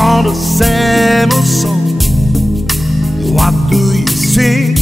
on the same old song. What do you sing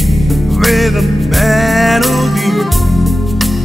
with a melody?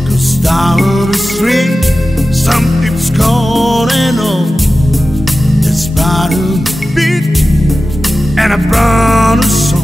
Cause down the street, something's going on. It's This bottle beat and a brown song.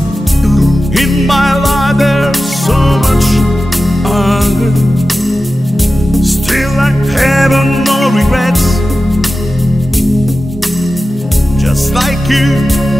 You,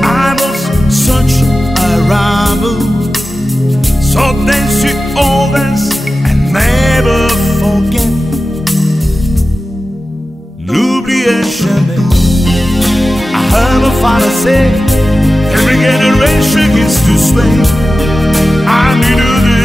I was such a rebel. So dance you always and never forget. N'oubliez jamais. I heard my father say, every generation gets to sway. I need to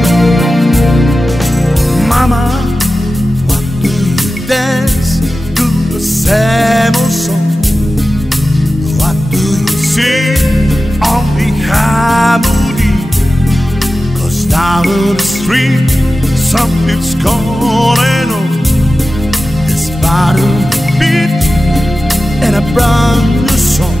brand new song.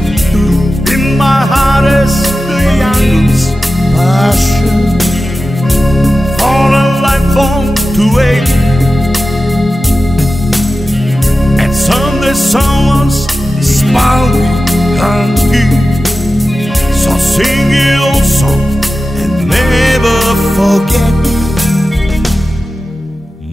In my heart is the youngest passion. For a life on to wait. And someday someone's smiling hungry. So sing your song and never forget.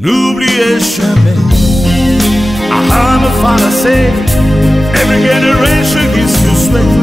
N'oubliez jamais. My father say, every generation gets to sway.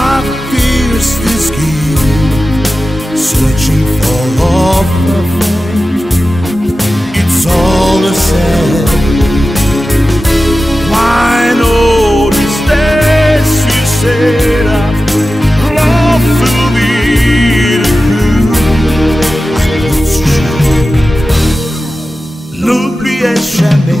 N'oubliez jamais.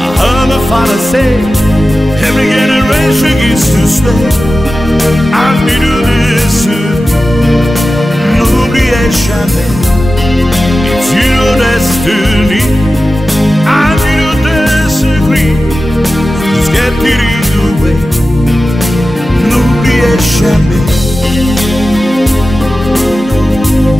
I heard my father say, every generation gets to stay. I need to listen.